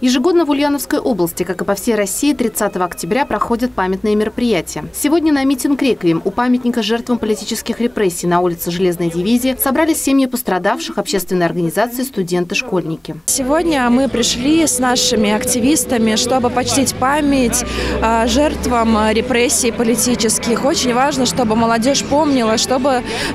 Ежегодно в Ульяновской области, как и по всей России, 30 октября проходят памятные мероприятия. Сегодня на митинг «Реквием» у памятника жертвам политических репрессий на улице Железной дивизии собрались семьи пострадавших, общественной организации, студенты, школьники. Сегодня мы пришли с нашими активистами, чтобы почтить память а, жертвам репрессий политических. Очень важно, чтобы молодежь помнила, чтобы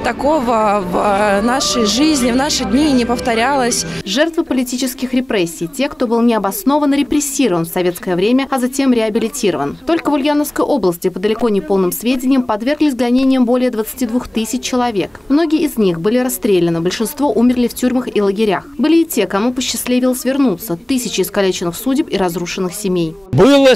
такого в а, нашей жизни, в наши дни не повторялось. Жертвы политических репрессий – те, кто был не обоснован обоснованно репрессирован в советское время, а затем реабилитирован. Только в Ульяновской области по далеко не полным сведениям подверглись гонениям более 22 тысяч человек. Многие из них были расстреляны, большинство умерли в тюрьмах и лагерях. Были и те, кому посчастливилось вернуться, тысячи искалеченных судеб и разрушенных семей. Было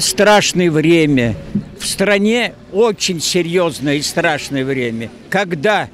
страшное время. В стране очень серьезное и страшное время, когда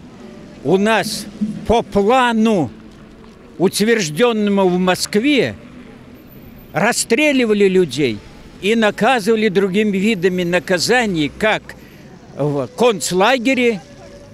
у нас по плану, утвержденному в Москве, расстреливали людей и наказывали другими видами наказаний, как в концлагере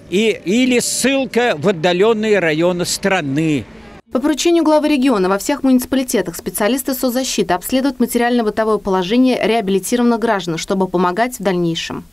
и, или ссылка в отдаленные районы страны. По поручению главы региона во всех муниципалитетах специалисты соцзащиты обследуют материально-бытовое положение реабилитированных граждан, чтобы помогать в дальнейшем.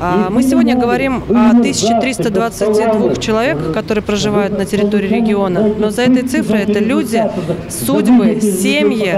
А, мы сегодня говорим о 1322 человек, которые проживают на территории региона. Но за этой цифрой это люди, судьбы, семьи,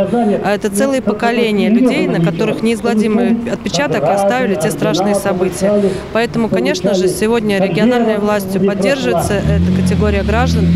а это целые поколения людей, на которых неизгладимый отпечаток оставили те страшные события. Поэтому, конечно же, сегодня региональной властью поддерживается эта категория граждан.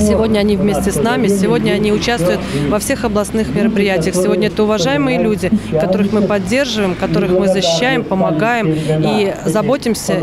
Сегодня они вместе с нами, сегодня они участвуют во всех областных мероприятиях. Сегодня это уважаемые люди, которых мы поддерживаем, которых мы защищаем, помогаем и заботимся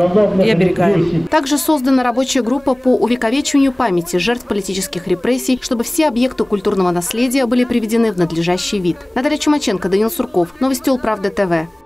и оберегаем. Также создана рабочая группа по увековечиванию памяти жертв политических репрессий, чтобы все объекты культурного наследия были приведены в надлежащий вид. Наталья Чумаченко, Данил Сурков. Новости Правда ТВ.